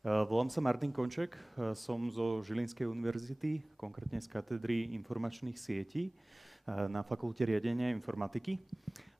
Volám sa Martin Konček, som zo Žilinskej univerzity, konkrétne z katedry informačných sietí na fakulte riadenia informatiky.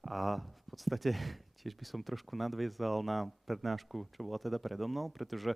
A v podstate tiež by som trošku nadviezal na prednášku, čo bola teda predo mnou, pretože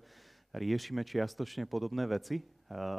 riešime čiastočne podobné veci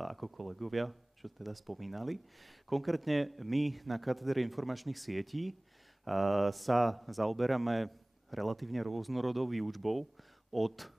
ako kolegovia, čo teda spomínali. Konkrétne my na katedre informačných sietí sa zaoberáme relatívne rôznorodou výučbou od Eh,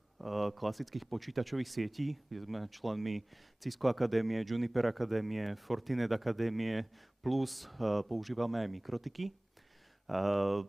klasických počítačových sietí, kde sme členmi Cisco Akadémie, Juniper Akadémie, Fortinet Akadémie, plus eh, používame aj mikrotiky. Eh,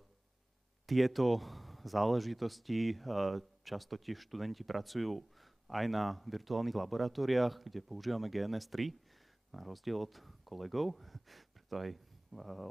tieto záležitosti často tiež študenti pracujú aj na virtuálnych laboratóriách, kde používame GNS3, na rozdiel od kolegov, preto aj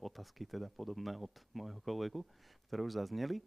otázky teda podobné od môjho kolegu, ktoré už zazneli.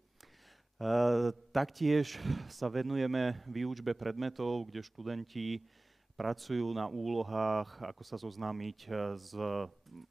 Taktiež sa venujeme výučbe predmetov, kde študenti pracujú na úlohách, ako sa zoznámiť eh, s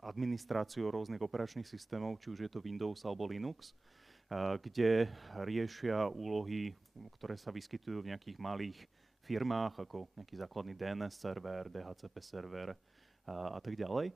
administráciou rôznych operačných systémov, či už je to Windows alebo Linux, eh, kde riešia úlohy, ktoré sa vyskytujú v nejakých malých firmách, ako nejaký základný DNS server, DHCP server a tak ďalej.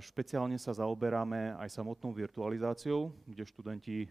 Špeciálne sa zaoberáme aj samotnou virtualizáciou, kde študenti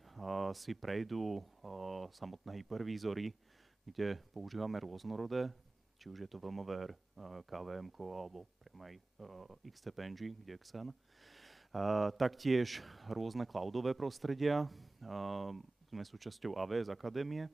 si prejdú samotné hypervízory, kde používame rôznorodé, či už je to VMware, KVM alebo priamo aj XCPNG, kde XN. Taktiež rôzne cloudové prostredia. Sme súčasťou AWS Akadémie.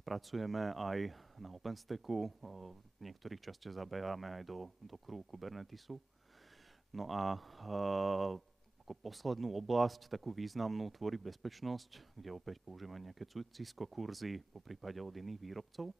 Pracujeme aj na OpenStacku, v niektorých častiach zabehame aj do, do kruhu Kubernetesu. No a uh, ako poslednú oblasť, takú významnú, tvorí bezpečnosť, kde opäť používame nejaké Cisco kurzy, po prípade od iných výrobcov.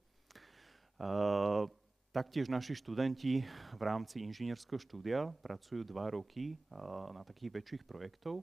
Uh, taktiež naši študenti v rámci inžinierského štúdia pracujú dva roky uh, na takých väčších projektov,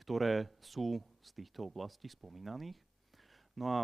ktoré sú z týchto oblastí spomínaných. No a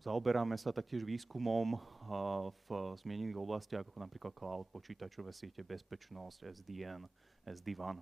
Zaoberáme sa taktiež výskumom v zmienených oblastiach, ako napríklad cloud, počítačové siete, bezpečnosť, SDN, SD-WAN.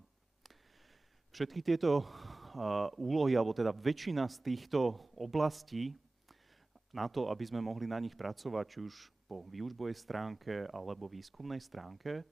Všetky tieto úlohy, alebo teda väčšina z týchto oblastí, na to, aby sme mohli na nich pracovať, či už po výučbovej stránke alebo výskumnej stránke,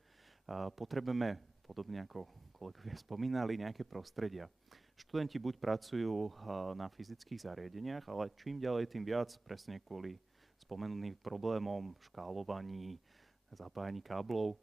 potrebujeme, podobne ako kolegovia spomínali, nejaké prostredia. Študenti buď pracujú na fyzických zariadeniach, ale čím ďalej, tým viac, presne kvôli spomenutým problémom škálovaní, zapájaní káblov,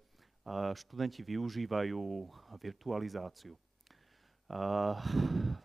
študenti využívajú virtualizáciu.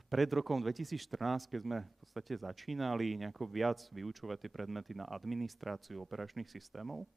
Pred rokom 2014, keď sme v podstate začínali nejako viac vyučovať tie predmety na administráciu operačných systémov,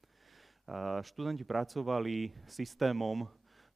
študenti pracovali systémom,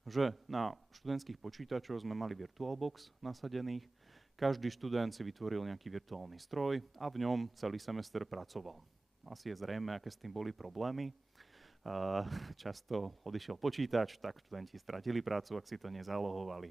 že na študentských počítačoch sme mali VirtualBox nasadených, každý študent si vytvoril nejaký virtuálny stroj a v ňom celý semester pracoval. Asi je zrejme, aké s tým boli problémy. Často odišiel počítač, tak študenti stratili prácu, ak si to nezalohovali.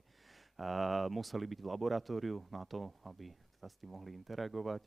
Museli byť v laboratóriu na to, aby sa s tým mohli interagovať.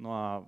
No a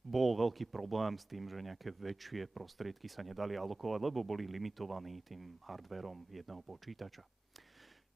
bol veľký problém s tým, že nejaké väčšie prostriedky sa nedali alokovať, lebo boli limitovaní tým hardverom jedného počítača.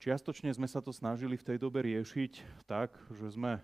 Čiastočne sme sa to snažili v tej dobe riešiť tak, že sme,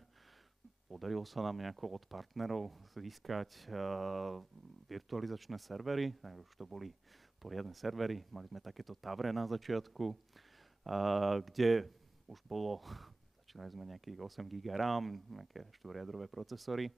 podarilo sa nám nejako od partnerov získať uh, virtualizačné servery, už to boli poriadne servery, mali sme takéto Tavre na začiatku, uh, kde už bolo, začínali sme nejakých 8 GB RAM, nejaké štvoriadrové procesory,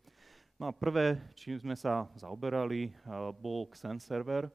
No a prvé, čím sme sa zaoberali, bol Xen server,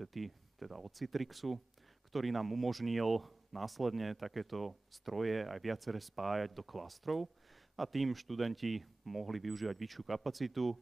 tedy, teda od Citrixu, ktorý nám umožnil následne takéto stroje aj viaceré spájať do klastrov a tým študenti mohli využívať väčšiu kapacitu,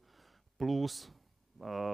plus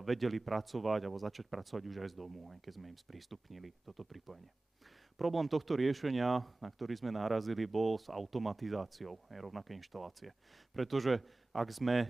vedeli pracovať alebo začať pracovať už aj z domu, aj keď sme im sprístupnili toto pripojenie. Problém tohto riešenia, na ktorý sme narazili, bol s automatizáciou rovnaké inštalácie. Pretože ak sme,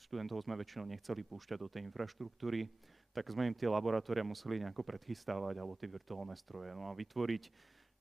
študentov sme väčšinou nechceli púšťať do tej infraštruktúry, tak sme im tie laboratória museli nejako predchystávať, alebo tie virtuálne stroje. No a vytvoriť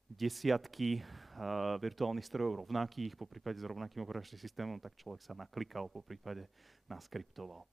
desiatky uh, virtuálnych strojov rovnakých, po prípade s rovnakým operačným systémom, tak človek sa naklikal, po prípade naskriptoval.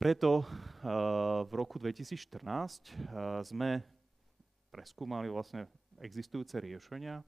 Preto uh, v roku 2014 uh, sme preskúmali vlastne existujúce riešenia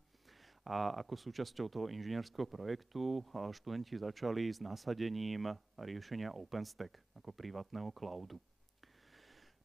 a ako súčasťou toho inžinierského projektu študenti začali s nasadením riešenia OpenStack ako privátneho cloudu.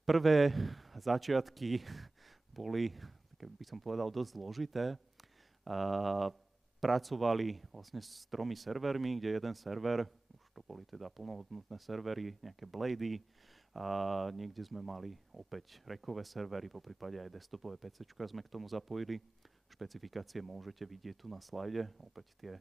Prvé začiatky boli, tak by som povedal, dosť zložité. pracovali vlastne s tromi servermi, kde jeden server, už to boli teda plnohodnotné servery, nejaké blady, a niekde sme mali opäť rekové servery, po prípade aj desktopové PC sme k tomu zapojili. Špecifikácie môžete vidieť tu na slajde. Opäť tie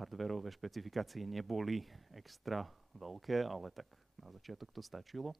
hardwareové špecifikácie neboli extra veľké, ale tak na začiatok to stačilo.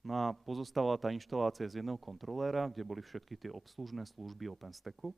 No a pozostala tá inštalácia z jedného kontroléra, kde boli všetky tie obslužné služby OpenStacku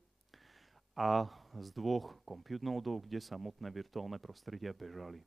a z dvoch compute nodov, kde samotné virtuálne prostredia bežali.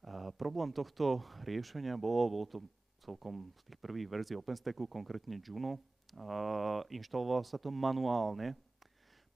A problém tohto riešenia bolo, bolo to celkom z tých prvých verzií OpenStacku, konkrétne Juno. A inštalovalo sa to manuálne.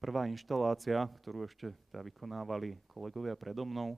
Prvá inštalácia, ktorú ešte teda vykonávali kolegovia predo mnou,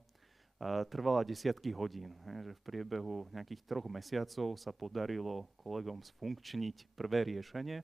trvala desiatky hodín. Že v priebehu nejakých troch mesiacov sa podarilo kolegom sfunkčniť prvé riešenie.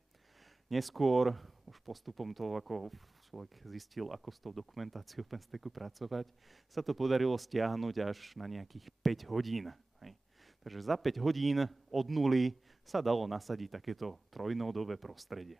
Neskôr, už postupom toho, ako človek zistil, ako s tou dokumentáciou OpenStacku pracovať, sa to podarilo stiahnuť až na nejakých 5 hodín. Hej. Takže za 5 hodín od nuly sa dalo nasadiť takéto trojnódové prostredie.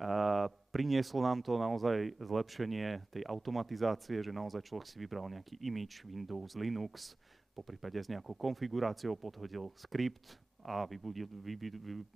A prinieslo nám to naozaj zlepšenie tej automatizácie, že naozaj človek si vybral nejaký image, Windows, Linux, po prípade s nejakou konfiguráciou podhodil skript a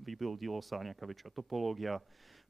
vybuildilo sa nejaká väčšia topológia,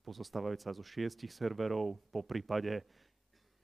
pozostávajúca zo šiestich serverov, po prípade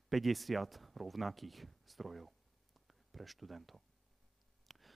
50 rovnakých strojov pre študentov.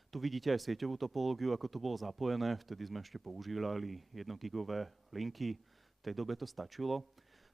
Tu vidíte aj sieťovú topológiu, ako to bolo zapojené. Vtedy sme ešte používali 1 gigové linky. V tej dobe to stačilo.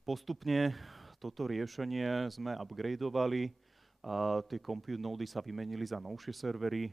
Postupne toto riešenie sme upgradeovali. A tie compute nody sa vymenili za novšie servery.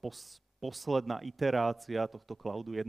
Pos, posledná iterácia tohto cloudu 1.0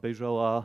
bežala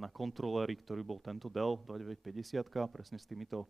na kontroléri, ktorý bol tento Dell 2950, presne s týmito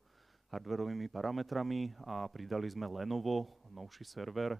hardwareovými parametrami a pridali sme Lenovo, novší server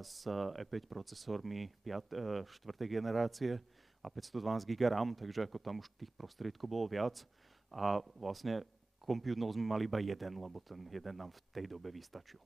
s E5 procesormi 5, 4. E, generácie a 512 GB RAM, takže ako tam už tých prostriedkov bolo viac a vlastne compute sme mali iba jeden, lebo ten jeden nám v tej dobe vystačil.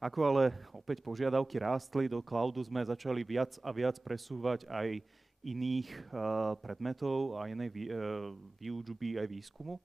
Ako ale opäť požiadavky rástli, do cloudu sme začali viac a viac presúvať aj iných uh, predmetov a inej uh, výučby aj výskumu.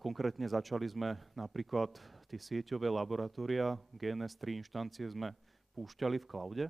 Konkrétne začali sme napríklad tie sieťové laboratória, GNS3 inštancie sme púšťali v cloude.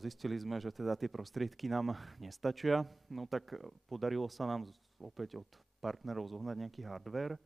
Zistili sme, že teda tie prostriedky nám nestačia, no tak podarilo sa nám opäť od partnerov zohnať nejaký hardware,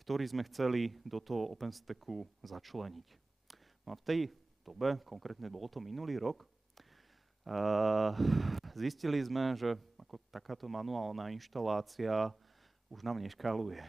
ktorý sme chceli do toho OpenStacku začleniť. No a v tej dobe, konkrétne bolo to minulý rok, zistili sme, že ako takáto manuálna inštalácia už nám neškaluje.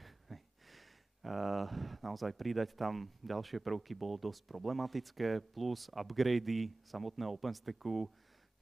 naozaj pridať tam ďalšie prvky bolo dosť problematické, plus upgrady samotného OpenStacku,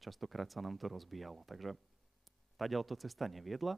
častokrát sa nám to rozbíjalo. Takže to cesta neviedla.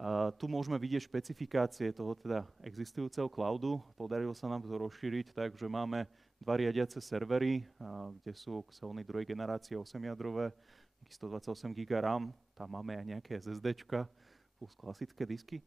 Uh, tu môžeme vidieť špecifikácie toho teda existujúceho cloudu. Podarilo sa nám to rozšíriť tak, že máme dva riadiace servery, kde sú Xeony druhej generácie 8-jadrové, 128 GB RAM, tam máme aj nejaké SSD, plus klasické disky.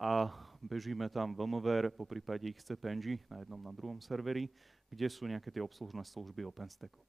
A bežíme tam VMware, po prípade XCPNG na jednom, na druhom serveri, kde sú nejaké tie obslužné služby OpenStacku.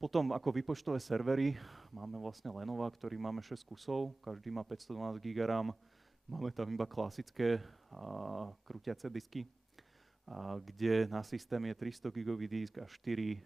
Potom ako výpočtové servery máme vlastne Lenovo, ktorý máme 6 kusov, každý má 512 GB RAM, máme tam iba klasické a, krútiace disky, a, kde na systém je 300 GB disk a 4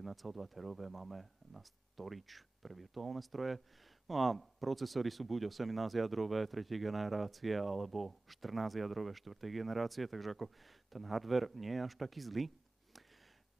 1,2 terové máme na storage pre virtuálne stroje. No a procesory sú buď 18-jadrové 3. generácie alebo 14-jadrové 4. generácie, takže ako ten hardware nie je až taký zlý.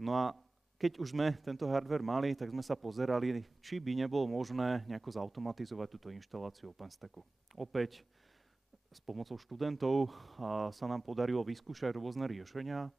No a keď už sme tento hardware mali, tak sme sa pozerali, či by nebolo možné nejako zautomatizovať túto inštaláciu OpenStacku. Opäť s pomocou študentov sa nám podarilo vyskúšať rôzne riešenia,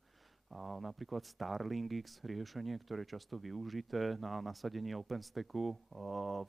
napríklad Starlink X riešenie, ktoré je často využité na nasadenie OpenStacku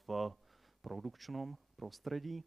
v produkčnom prostredí.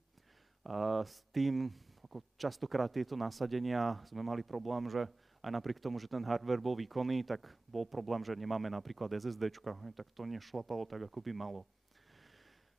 S tým, ako častokrát tieto nasadenia sme mali problém, že aj napriek tomu, že ten hardware bol výkonný, tak bol problém, že nemáme napríklad SSD, tak to nešlapalo tak, ako by malo.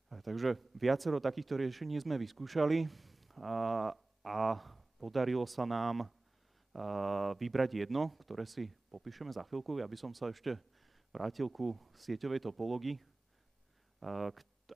Takže viacero takýchto riešení sme vyskúšali podarilo sa nám vybrať jedno, ktoré si popíšeme za chvíľku. Ja by som sa ešte vrátil ku sieťovej topológii,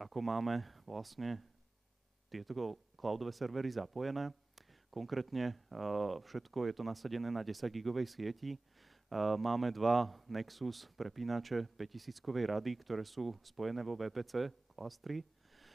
ako máme vlastne tieto cloudové servery zapojené. Konkrétne všetko je to nasadené na 10 gigovej sieti. Máme dva Nexus prepínače 5000 rady, ktoré sú spojené vo VPC klastri.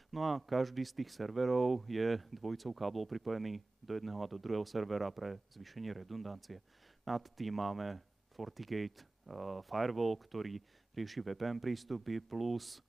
No a každý z tých serverov je dvojicou káblov pripojený do jedného a do druhého servera pre zvýšenie redundancie. Nad tým máme FortiGate uh, firewall, ktorý rieši VPN prístupy plus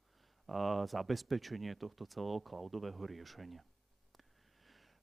uh, zabezpečenie tohto celého cloudového riešenia.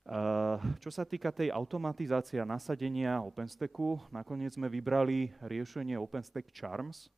Uh, čo sa týka tej automatizácie a nasadenia OpenStacku, nakoniec sme vybrali riešenie OpenStack Charms,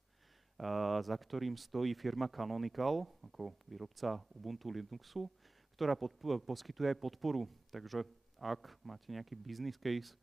za ktorým stojí firma Canonical ako výrobca Ubuntu Linuxu, ktorá poskytuje aj podporu. Takže ak máte nejaký business case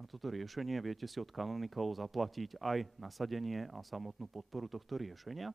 na toto riešenie, viete si od Canonical zaplatiť aj nasadenie a samotnú podporu tohto riešenia.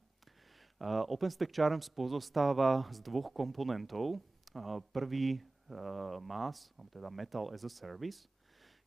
Uh, OpenStack Charms pozostáva z dvoch komponentov. Uh, prvý uh, MAS, teda Metal as a Service,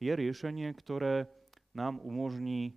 je riešenie, ktoré nám umožní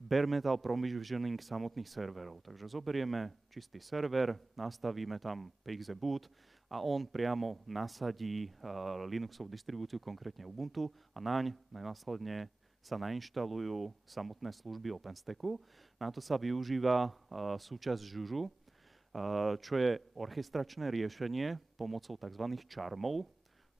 bare metal provisioning samotných serverov. Takže zoberieme čistý server, nastavíme tam PXE boot a on priamo nasadí uh, Linuxovú distribúciu, konkrétne Ubuntu a naň následne sa nainštalujú samotné služby OpenStacku. Na to sa využíva uh, súčasť Žužu, uh, čo je orchestračné riešenie pomocou tzv. charmov.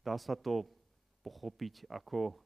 Dá sa to pochopiť ako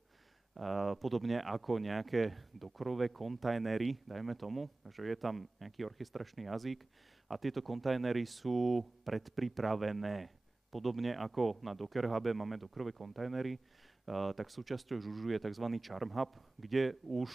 podobne ako nejaké dokorové kontajnery, dajme tomu, že je tam nejaký orchestračný jazyk a tieto kontajnery sú predpripravené. Podobne ako na Docker Hube máme dokorové kontajnery, tak súčasťou Žužu je tzv. Charm Hub, kde už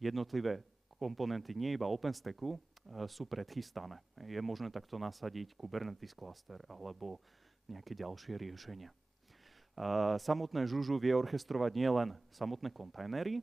jednotlivé komponenty nie iba OpenStacku sú predchystané. Je možné takto nasadiť Kubernetes cluster alebo nejaké ďalšie riešenia. Samotné Žužu vie orchestrovať nielen samotné kontajnery,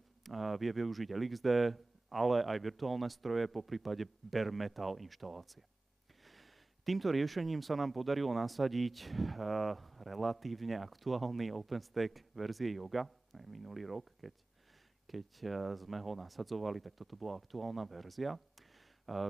vie využiť LXD, ale aj virtuálne stroje, po prípade bare metal inštalácie. Týmto riešením sa nám podarilo nasadiť relatívne aktuálny OpenStack verzie Yoga, aj minulý rok, keď, keď sme ho nasadzovali, tak toto bola aktuálna verzia.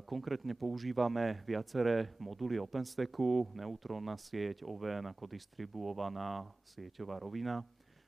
Konkrétne používame viaceré moduly OpenStacku, neutrónna sieť, OVN ako distribuovaná sieťová rovina,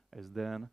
SDN,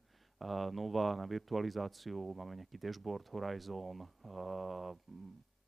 nová na virtualizáciu, máme nejaký dashboard Horizon,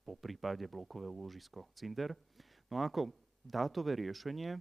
po prípade blokové úložisko Cinder. No a ako dátové riešenie,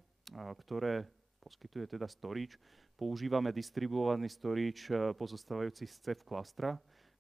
ktoré poskytuje teda storage, používame distribuovaný storage pozostávajúci z CEF klastra,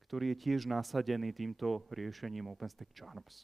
ktorý je tiež nasadený týmto riešením OpenStack Charms.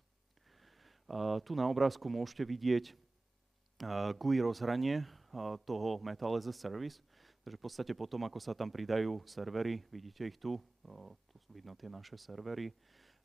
Tu na obrázku môžete vidieť uh, GUI rozhranie toho Metal as a Service. Takže v podstate potom, ako sa tam pridajú servery, vidíte ich tu, tu vidno tie naše servery,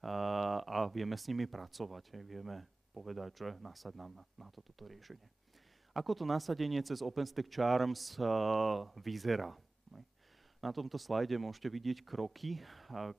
a vieme s nimi pracovať. Vieme povedať, že nasad nám na, na toto riešenie. Ako to nasadenie cez OpenStack Charms vyzerá? Na tomto slajde môžete vidieť kroky,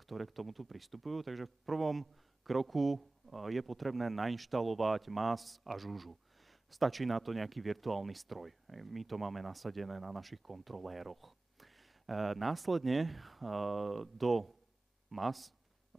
ktoré k tomuto pristupujú. Takže v prvom kroku je potrebné nainštalovať MAS a žužu. Stačí na to nejaký virtuálny stroj. My to máme nasadené na našich kontroléroch. Následne do MAS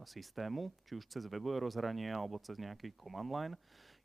systému, či už cez webové rozhranie alebo cez nejaký command line,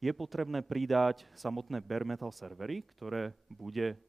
je potrebné pridať samotné bare metal servery, ktoré bude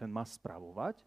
ten MAS spravovať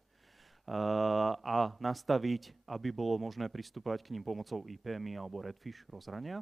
a nastaviť, aby bolo možné pristúpať k ním pomocou IPMI alebo Redfish rozhrania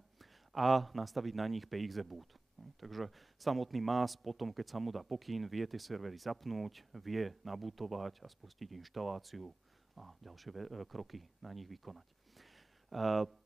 a nastaviť na nich PXE boot. Takže samotný MAS potom, keď sa mu dá pokyn, vie tie servery zapnúť, vie nabútovať a spustiť inštaláciu a ďalšie e, kroky na nich vykonať. E,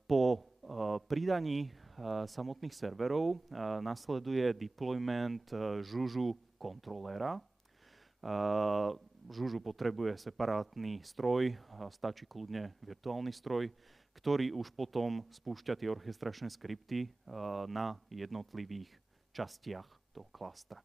po e, pridaní samotných serverov nasleduje deployment žužu kontroléra, Žužu potrebuje separátny stroj, stačí kľudne virtuálny stroj, ktorý už potom spúšťa tie orchestračné skripty na jednotlivých častiach toho klastra.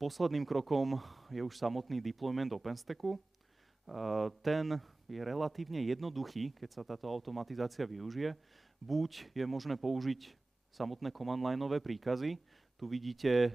Posledným krokom je už samotný deployment OpenStacku. Ten je relatívne jednoduchý, keď sa táto automatizácia využije. Buď je možné použiť samotné command lineové príkazy. Tu vidíte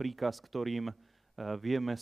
príkaz, ktorým vieme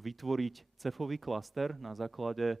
vytvoriť cefový klaster na základe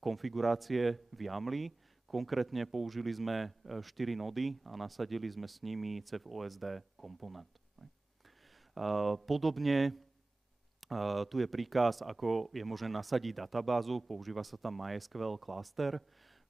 konfigurácie v YAMLi. Konkrétne použili sme 4 nody a nasadili sme s nimi CEF OSD komponent. Podobne tu je príkaz, ako je možné nasadiť databázu. Používa sa tam MySQL cluster,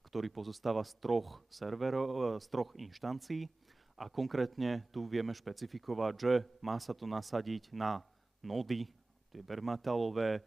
ktorý pozostáva z troch serverov, z troch inštancií a konkrétne tu vieme špecifikovať, že má sa to nasadiť na nody, tie bermatalové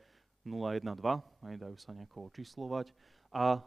012, aj dajú sa nejako očíslovať, a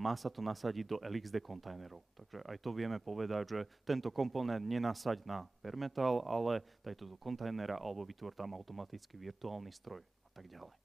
má sa to nasadiť do LXD kontajnerov. Takže aj to vieme povedať, že tento komponent nenasaď na permetal, ale daj to do kontajnera alebo vytvor tam automaticky virtuálny stroj a tak ďalej.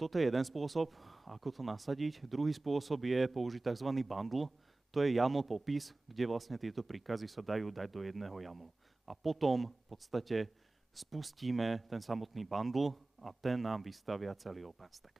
toto je jeden spôsob, ako to nasadiť. Druhý spôsob je použiť tzv. bundle, to je YAML popis, kde vlastne tieto príkazy sa dajú dať do jedného YAML. A potom v podstate spustíme ten samotný bundle a ten nám vystavia celý OpenStack.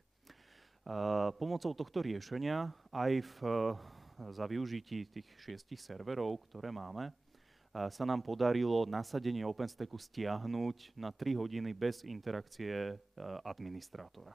Uh, pomocou tohto riešenia aj v, za využití tých šiestich serverov, ktoré máme, uh, sa nám podarilo nasadenie OpenStacku stiahnuť na 3 hodiny bez interakcie uh, administrátora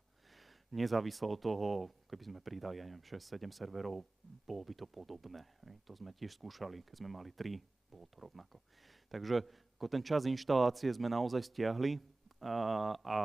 nezávislo od toho, keby sme pridali, ja neviem, 6-7 serverov, bolo by to podobné. To sme tiež skúšali, keď sme mali 3, bolo to rovnako. Takže ako ten čas inštalácie sme naozaj stiahli a, a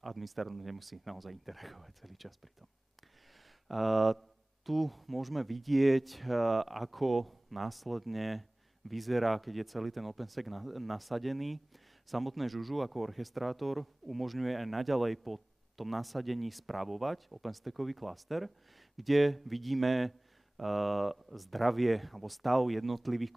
administrátor nemusí naozaj interagovať celý čas pri tom. A, tu môžeme vidieť, a, ako následne vyzerá, keď je celý ten OpenSec na, nasadený. Samotné Žužu ako orchestrátor umožňuje aj naďalej po tom nasadení spravovať OpenStackový klaster, kde vidíme uh, zdravie alebo stav jednotlivých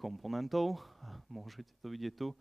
komponentov. Môžete to vidieť tu,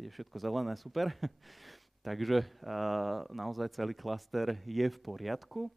keď je všetko zelené, super. Takže uh, naozaj celý klaster je v poriadku.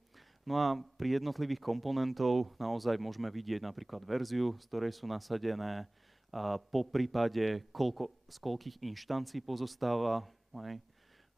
No a pri jednotlivých komponentov naozaj môžeme vidieť napríklad verziu, z ktorej sú nasadené, a po prípade koľko, z koľkých inštancií pozostáva aj,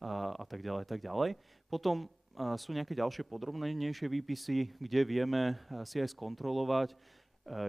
a, a tak ďalej, tak ďalej. Potom sú nejaké ďalšie podrobnejšie výpisy, kde vieme si aj skontrolovať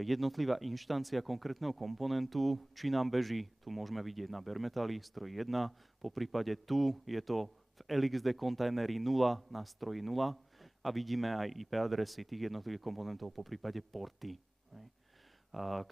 jednotlivá inštancia konkrétneho komponentu, či nám beží, tu môžeme vidieť na bare metali, stroj 1, po prípade tu je to v LXD kontajneri 0 na stroji 0 a vidíme aj IP adresy tých jednotlivých komponentov, po prípade porty,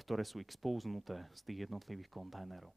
ktoré sú exposnuté z tých jednotlivých kontajnerov.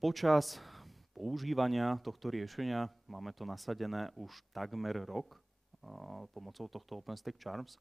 Počas používania tohto riešenia, máme to nasadené už takmer rok uh, pomocou tohto OpenStack Charms,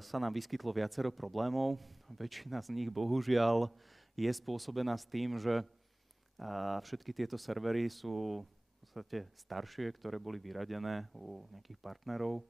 sa nám vyskytlo viacero problémov. Väčšina z nich bohužiaľ je spôsobená s tým, že uh, všetky tieto servery sú v podstate staršie, ktoré boli vyradené u nejakých partnerov.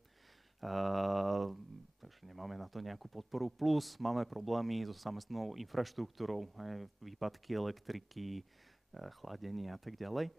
Uh, takže nemáme na to nejakú podporu. Plus máme problémy so samotnou infraštruktúrou, aj výpadky elektriky, Eh, chladenie a tak ďalej.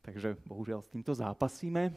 Takže bohužiaľ s týmto zápasíme.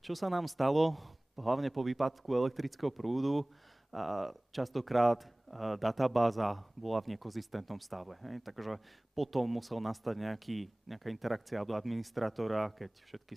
Čo sa nám stalo, hlavne po výpadku elektrického prúdu, častokrát databáza bola v nekonzistentnom stave. Takže potom musel nastať nejaký, nejaká interakcia do administrátora, keď všetky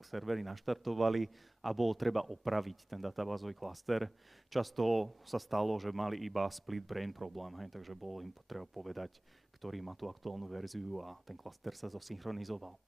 servery naštartovali a bolo treba opraviť ten databázový klaster. Často sa stalo, že mali iba split brain problém, takže bolo im potreba povedať, ktorý má tú aktuálnu verziu a ten klaster sa zosynchronizoval.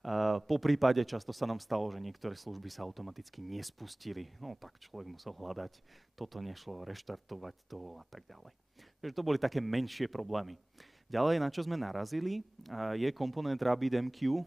Uh, po prípade často sa nám stalo, že niektoré služby sa automaticky nespustili. No tak človek musel hľadať, toto nešlo, reštartovať to a tak ďalej. Takže to boli také menšie problémy. Ďalej, na čo sme narazili, uh, je komponent RabbitMQ, uh,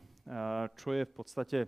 čo je v podstate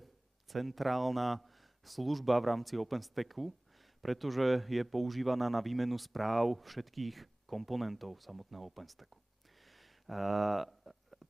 centrálna služba v rámci OpenStacku, pretože je používaná na výmenu správ všetkých komponentov samotného OpenStacku.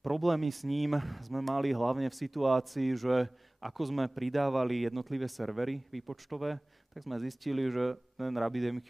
Problémy s ním sme mali hlavne v situácii, že ako sme pridávali jednotlivé servery výpočtové, tak sme zistili, že ten RabbitMQ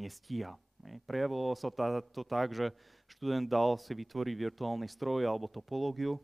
nestíha. Prejavilo sa to tak, že študent dal si vytvoriť virtuálny stroj alebo topológiu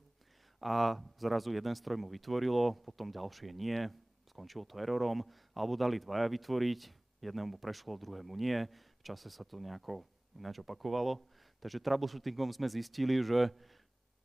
a zrazu jeden stroj mu vytvorilo, potom ďalšie nie, skončilo to erorom, alebo dali dvaja vytvoriť, jednému prešlo, druhému nie, v čase sa to nejako ináč opakovalo. Takže troubleshootingom sme zistili, že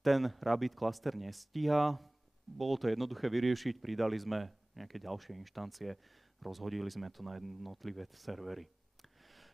ten Rabbit cluster nestíha. Bolo to jednoduché vyriešiť, pridali sme nejaké ďalšie inštancie, rozhodili sme to na jednotlivé servery.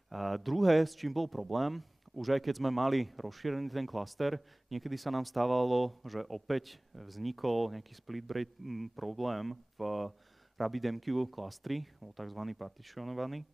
A druhé, s čím bol problém, už aj keď sme mali rozšírený ten klaster, niekedy sa nám stávalo, že opäť vznikol nejaký split braid problém v RabbitMQ klastri, tzv. partitionovaný.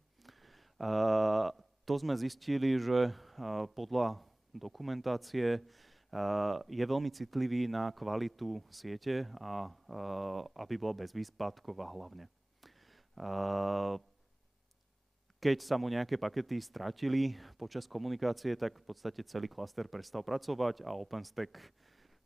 To sme zistili, že podľa dokumentácie je veľmi citlivý na kvalitu siete a aby bola bezvýspadková hlavne. Keď sa mu nejaké pakety stratili počas komunikácie, tak v podstate celý klaster prestal pracovať a OpenStack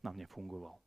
nám nefungoval.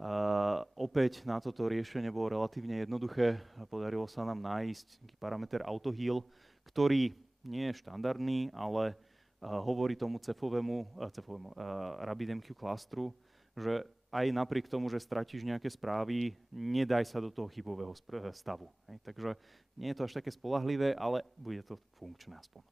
Uh, opäť na toto riešenie bolo relatívne jednoduché. Podarilo sa nám nájsť parameter AutoHeal, ktorý nie je štandardný, ale uh, hovorí tomu cefovému, cefovému RabbitMQ klastru, že aj napriek tomu, že stratíš nejaké správy, nedaj sa do toho chybového stavu. Hej. Takže nie je to až také spolahlivé, ale bude to funkčné aspoň.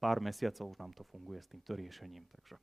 Pár mesiacov už nám to funguje s týmto riešením. Takže,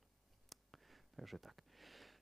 takže tak.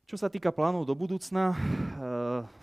Čo sa týka plánov do budúcna, e,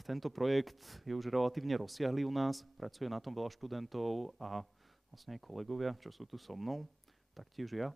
tento projekt je už relatívne rozsiahlý u nás, pracuje na tom veľa študentov a vlastne aj kolegovia, čo sú tu so mnou, taktiež ja.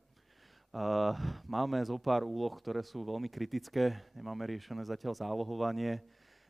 Máme zo pár úloh, ktoré sú veľmi kritické. Nemáme riešené zatiaľ zálohovanie,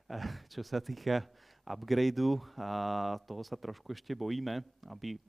eh, čo sa týka upgradeu a toho sa trošku ešte bojíme, aby,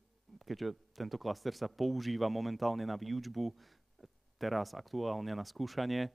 keďže tento klaster sa používa momentálne na výučbu, teraz aktuálne na skúšanie,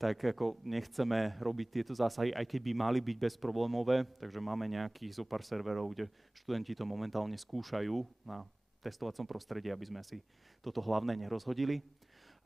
tak ako nechceme robiť tieto zásahy, aj keď by mali byť bezproblémové, takže máme nejakých zo pár serverov, kde študenti to momentálne skúšajú na testovacom prostredí, aby sme si toto hlavné nerozhodili.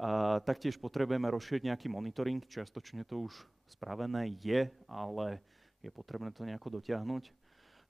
A taktiež potrebujeme rozšíriť nejaký monitoring, čiastočne to už spravené je, ale je potrebné to nejako dotiahnuť.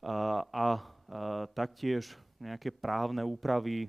A, a, taktiež nejaké právne úpravy,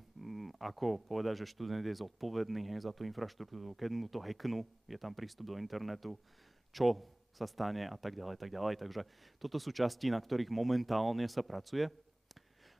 ako povedať, že študent je zodpovedný hej, za tú infraštruktúru, keď mu to hacknú, je tam prístup do internetu, čo sa stane a tak ďalej, tak ďalej. Takže toto sú časti, na ktorých momentálne sa pracuje.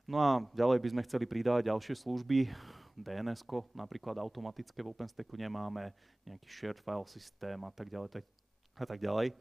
No a ďalej by sme chceli pridávať ďalšie služby, dns napríklad automatické v OpenStacku nemáme, nejaký shared file systém a tak ďalej. Tak, a tak ďalej.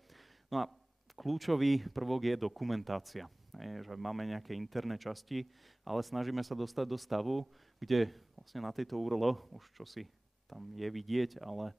No a kľúčový prvok je dokumentácia. Je, že máme nejaké interné časti, ale snažíme sa dostať do stavu, kde vlastne na tejto URL, už čo si tam je vidieť, ale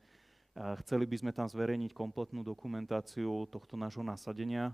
chceli by sme tam zverejniť kompletnú dokumentáciu tohto nášho nasadenia,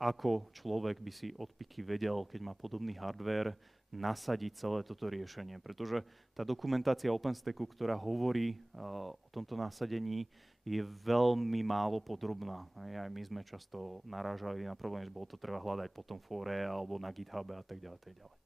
ako človek by si odpiky vedel, keď má podobný hardware, nasadiť celé toto riešenie. Pretože tá dokumentácia OpenStacku, ktorá hovorí uh, o tomto nasadení, je veľmi málo podrobná. Aj, my sme často narážali na problém, že bolo to treba hľadať potom fóre alebo na GitHube a tak ďalej. Tak ďalej.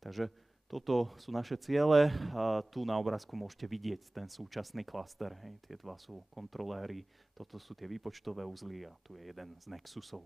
Takže toto sú naše ciele. A tu na obrázku môžete vidieť ten súčasný klaster. Hej. Tie dva sú kontroléry, toto sú tie výpočtové uzly a tu je jeden z Nexusov.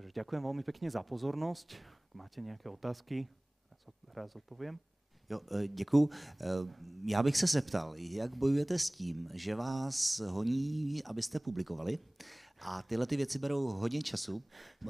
Takže ďakujem veľmi pekne za pozornosť. Ak máte nějaké otázky, rád odpovím. Jo, e, děkuju. E, já bych se zeptal, jak bojujete s tím, že vás honí, abyste publikovali a tyhle ty věci berou hodně času.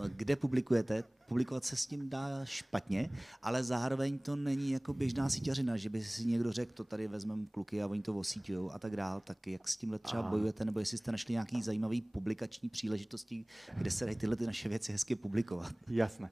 Kde publikujete? Publikovat se s tím dá špatně, ale zároveň to není jako běžná síťařina, že by si někdo řekl, to tady vezmeme kluky a oni to osíťují a tak dál. Tak jak s tímhle třeba bojujete, nebo jestli jste našli nějaký zajímavý publikační příležitosti, kde se dají tyhle ty naše věci hezky publikovat? Jasné.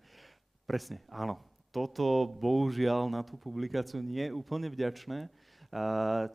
Presne, áno. Toto bohužiaľ na tú publikáciu nie je úplne vďačné.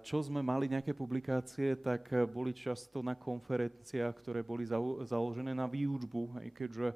Čo sme mali nejaké publikácie, tak boli často na konferenciách, ktoré boli založené na výučbu, keďže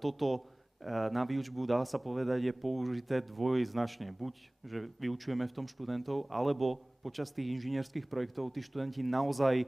toto na výučbu, dá sa povedať, je použité dvojznačne. Buď, že vyučujeme v tom študentov, alebo počas tých inžinierských projektov tí študenti naozaj e,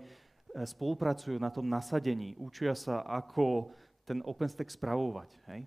spolupracujú na tom nasadení, učia sa, ako ten OpenStack spravovať. Hej?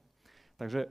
Takže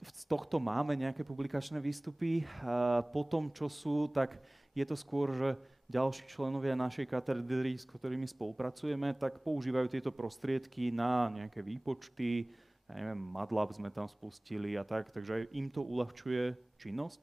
z tohto máme nejaké publikačné výstupy. A potom, čo sú, tak je to skôr, že ďalší členovia našej katedry, s ktorými spolupracujeme, tak používajú tieto prostriedky na nejaké výpočty, ja neviem, MATLAB sme tam spustili a tak, takže im to uľahčuje činnosť.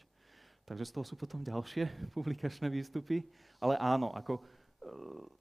Takže z toho sú potom ďalšie publikačné výstupy. Ale áno, ako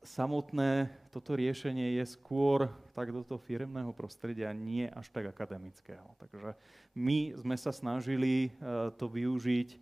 samotné toto riešenie je skôr tak do toho firemného prostredia, nie až tak akademického. Takže my sme sa snažili e, to využiť e,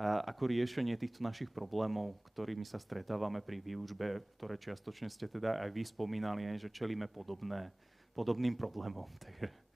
ako riešenie týchto našich problémov, ktorými sa stretávame pri výučbe, ktoré čiastočne ste teda aj vy spomínali, že čelíme podobné, podobným problémom. Takže